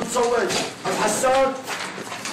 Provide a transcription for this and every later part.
بتصوت ابو حسان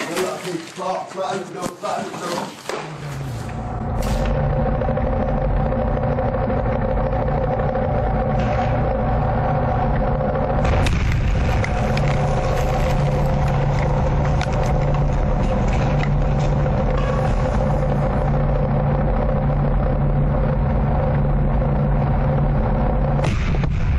هلا اخيك طلع طلع طلع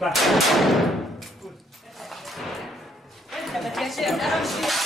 来。哎，咱们天气，咱。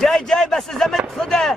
جاي جاي بس زمت صدى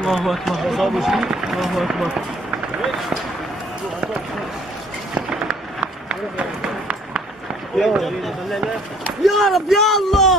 الله أكبر. الله اكبر يا رب يا الله.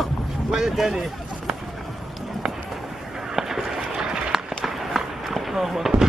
الله اكبر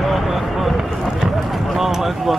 الله اكبر الله اكبر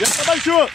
يلا شو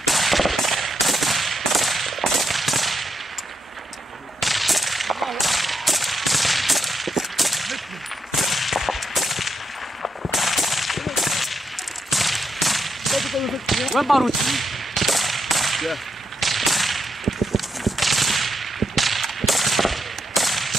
وين باروت؟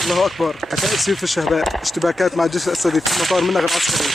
الله أكبر. كتائب سيف الشهباء. اشتباكات مع الجيش الاسدي في مطار منغ العسكري.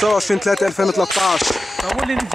25 3 2013 طب واللي نزل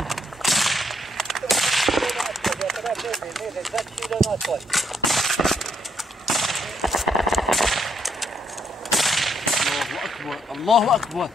الله أكبر. الله أكبر.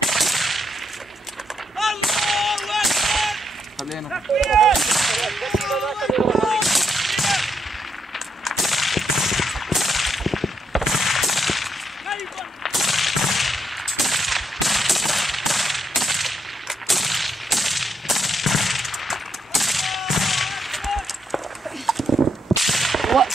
خلينا.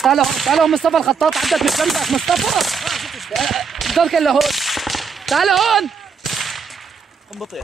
و- تعالوا تعالوا مصطفى الخطاط عدت من جنبك مصطفى. ضل كله هون. تعالوا هون. بطيء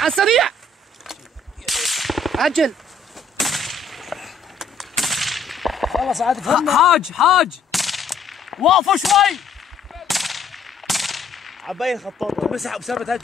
على السريع. عجل. خلاص عاد فهمنا. حاج حاج وقفوا شوي. عباين خطاط مسح بسبب هاي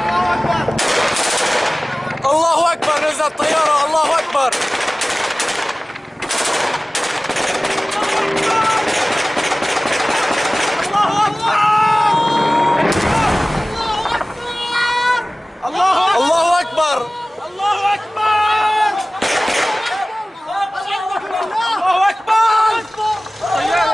الله أكبر. نزل الطياره الله أكبر. الله أكبر.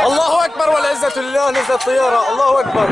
الله أكبر. والعزة لله نزل الطياره الله أكبر.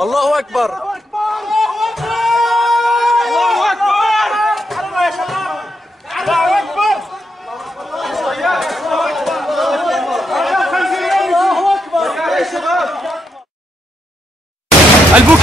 الله أكبر.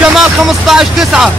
البوكمال 15 9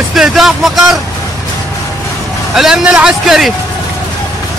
استهداف مقر الأمن العسكري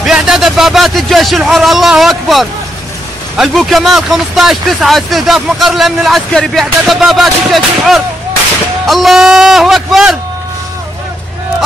باحدى دبابات الجيش الحر. الله أكبر. البوكمال 15 9 استهداف مقر الأمن العسكري باحدى دبابات الجيش الحر. الله أكبر.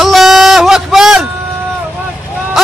الله أكبر.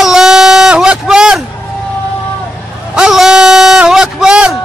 الله أكبر. الله أكبر.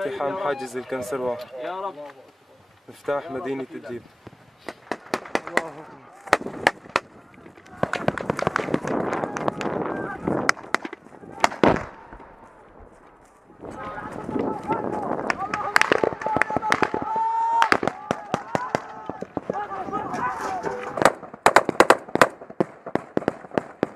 من باقتحام حاجز الكنسروة مفتاح مدينة إدلب بس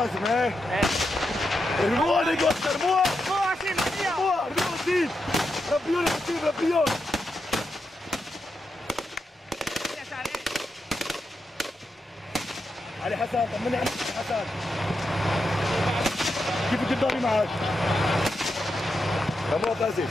قاسم إيه؟ ارموها نجوس ارموها ارموها عشان ارموها ارموها وسيم ربيون. وسيم ربيون علي حسن طمني على حسن. كيف الجداري معاك؟ مبروك عزيز.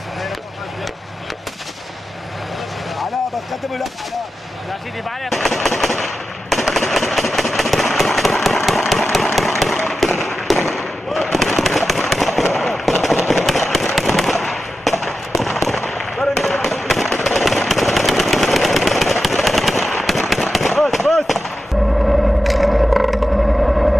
علاء بس قدموا لك علاء. لا سيدي بعلي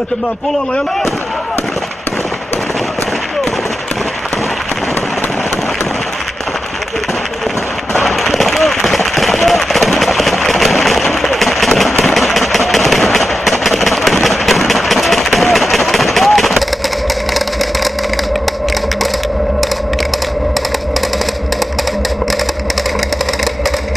Mehmet Ümran Polal'a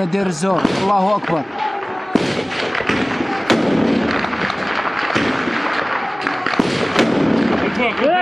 في مدينة دير الزور الله أكبر يا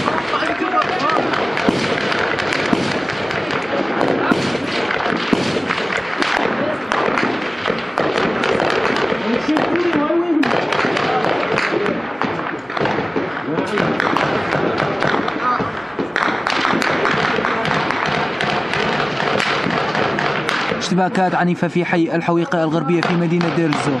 اشتباكات عنيفة في حي الحويقة الغربية في مدينة دير الزور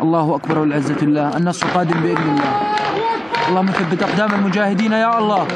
الله أكبر والعزة لله. النصر قادم بإذن الله. اللهم ثبت أقدام المجاهدين يا الله.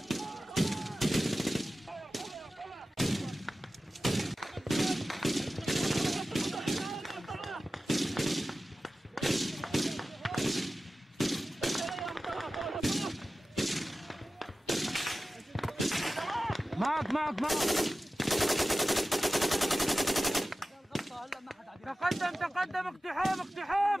تقدم تقدم اقتحام اقتحام.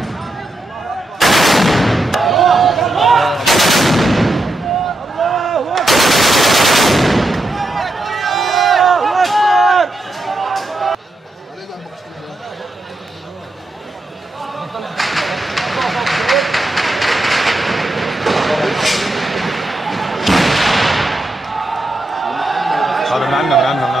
هذا من عندنا من عندنا من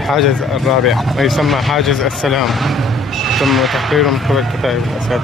عندنا الحاجز الرابع ويسمى حاجز السلام تم تحريره من قبل كتائب الأسد.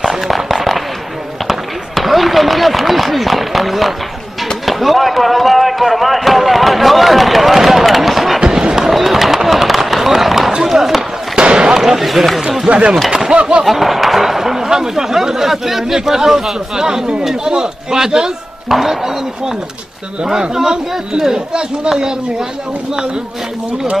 تمام قلت له يحتاج هنا يرمي يعني هو ما يعني الموضوع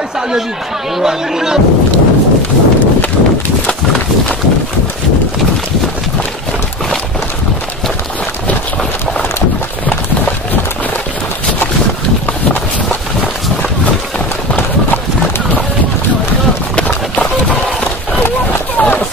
ليس على الذي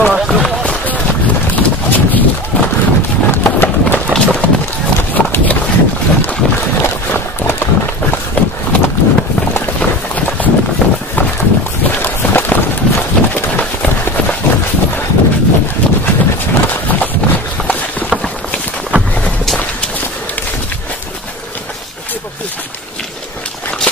الله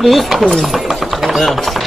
你死 수.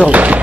أكبر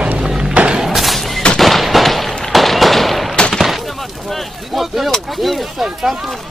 هذا تاخذها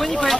وجهك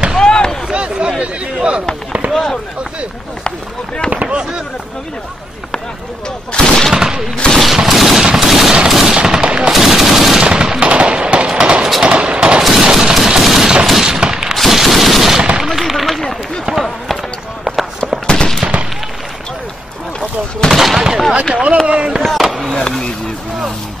الله أكبر الله أكبر خذوا يسكن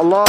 الله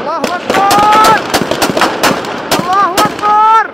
الله أكبر الله أكبر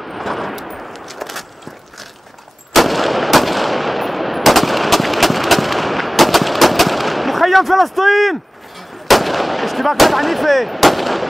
مخيم فلسطين اشتباكات عنيفة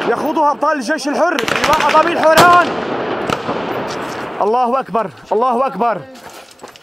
يخوضها أبطال الجيش الحر. لواء أبابيل حوران الله أكبر. الله أكبر.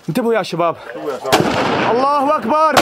انتبهوا يا شباب. الله أكبر.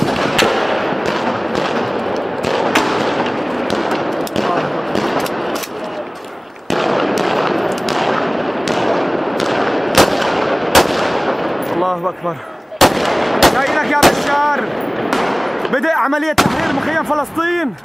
الله أكبر. جايلك يا بشار. بدأ عملية تحرير مخيم فلسطين.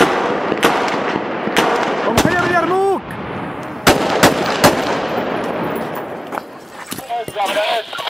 ومخيم اليرموك. Come back.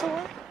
to it?